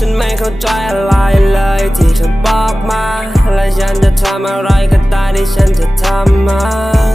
ฉันไม่เข้าใจอะไรเลยที่เธอบอกมา และฉันจะทำอะไรก็ได้ที่ฉันจะทำมัน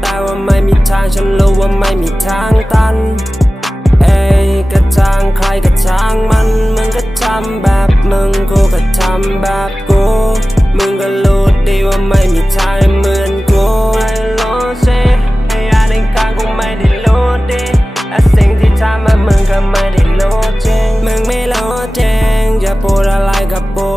แต่ว่าไม่มีทางฉันรู้ว่าไม่มีทางตัน เอ้ยก็ทางใครก็ทางมัน มึงก็ทำแบบมึงกูก็ทำแบบกู มึงก็รู้ดีว่าไม่มีทาง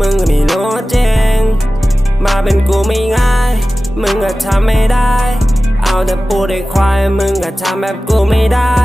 มึงก็ไม่รู้จริง มาเป็นกูไม่ง่าย มึงก็ทำไม่ได้ เอาแต่พูดไอ้ควาย มึงก็ทำแบบกูไม่ได้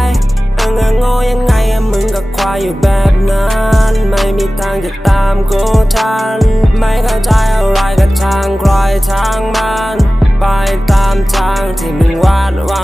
มึงก็โง่ยังไงอะมึงก็ควายอยู่แบบนั้น ไม่มีทางจะตามกูทัน ไม่เข้าใจอะไรก็ทางใครทางมัน ไปตามทางที่มึงวาดวังไว้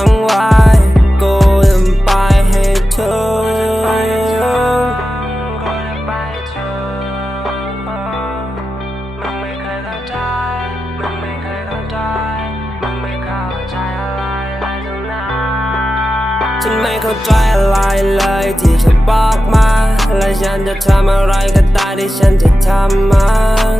ฉันไม่เข้าใจอะไรเลยที่เธอบอกมา และฉันจะทำอะไรก็ได้ที่ฉันจะทำมัน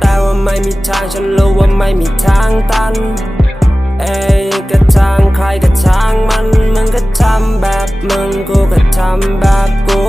แต่ว่าไม่มีทางฉันรู้ว่าไม่มีทางตัน เอ้ยก็ทางใครก็ทางมัน มึงก็ทำแบบมึงกูก็ทำแบบกู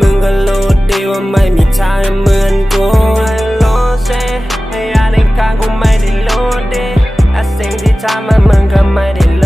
มึงก็รู้ดีว่าไม่มีทางเหมือนกูไม่รู้สิไอ้ยาในกลางกูไม่ได้รู้ดีและสิ่งที่ทำมามึงก็ไม่ได้รู้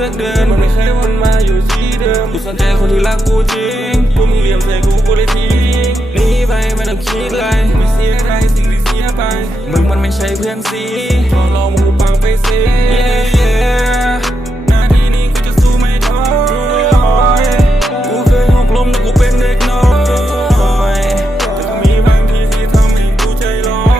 เลือกเดินมันไม่เคยวนมาอยู่ที่เดิมกูสนใจคนที่รักกูจริงกูมีเหลี่ยมใส่กูกูเลยทิ้งหนีไปไม่ต้องคิดเลยไม่เสียดายสิ่งที่เสียไปมึงมันไม่ใช่เพื่อนซีขอลองมึงปังไปสิ yeah, yeah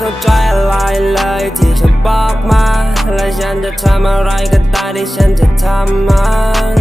เข้าใจอะไรเลยที่เธอบอกมา และฉันจะทำอะไรก็ได้ที่ฉันจะทำมัน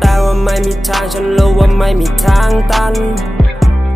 แต่ว่าไม่มีทางฉันรู้ว่าไม่มีทางตัน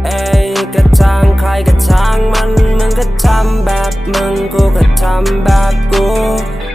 เอ้ยก็ทางใครก็ทางมัน มึงก็ทำแบบมึงกูก็ทำแบบกู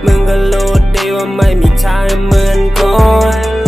มึงก็รู้ดีว่าไม่มีทางเหมือนกู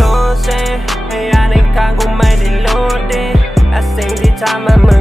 รู้สิไอ้ยาในกลางกูไม่ได้รู้ดีและสิ่งที่ทำมา